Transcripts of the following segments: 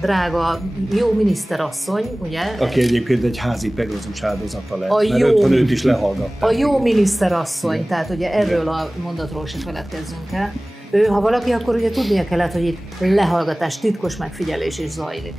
drága, jó miniszterasszony, ugye? Aki egyébként egy házi Pegazus áldozata lett, A mert jó- rögtön őt is lehallgatták. A jó miniszterasszony, tehát ugye erről a mondatról se feledkezzünk el. Ő, ha valaki, akkor ugye tudnia kellett, hogy itt lehallgatás, titkos megfigyelés is zajlik.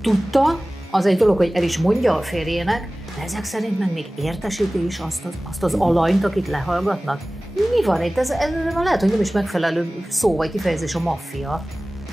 Tudta, az egy dolog, hogy el is mondja a férjének, de ezek szerint meg még értesíti is azt az, azt az alanyt, akit lehallgatnak. Mi van itt? Ez, ez lehet, hogy nem is megfelelő szó vagy kifejezés a maffia.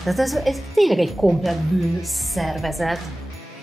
Tehát ez, ez tényleg egy komplet bűnszervezet.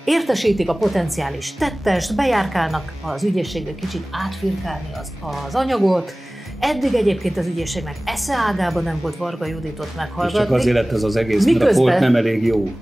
Értesítik a potenciális tettest, bejárkálnak az ügyészségbe kicsit átfirkálni az, az anyagot. Eddig egyébként az ügyészségnek esze ágában nem volt Varga Juditot És meghallgatni. csak azért lett ez az egész, mert a Miközben- port nem elég jó.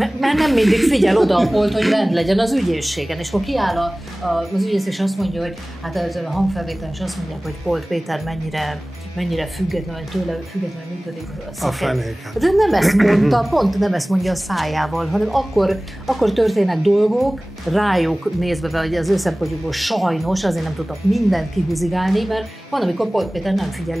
Mert nem mindig figyel oda a holt, hogy rend legyen az ügyészségen. És akkor kiáll a, a, az ügyész, és azt mondja, hogy hát az a hangfelvételen is azt mondják, hogy Polt Péter mennyire, mennyire független, tőle függetlenül működik a szakért. fenéken. De nem ezt mondta, pont nem ezt mondja a szájával, hanem akkor, akkor történnek dolgok, rájuk nézve, vagy az ő szempontjukból sajnos azért nem tudtak mindent kihúzigálni, mert van, amikor Polt Péter nem figyel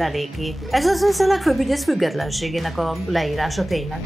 eléggé. Ez az, ez a legfőbb ügyész függetlenségének a leírása tényleg.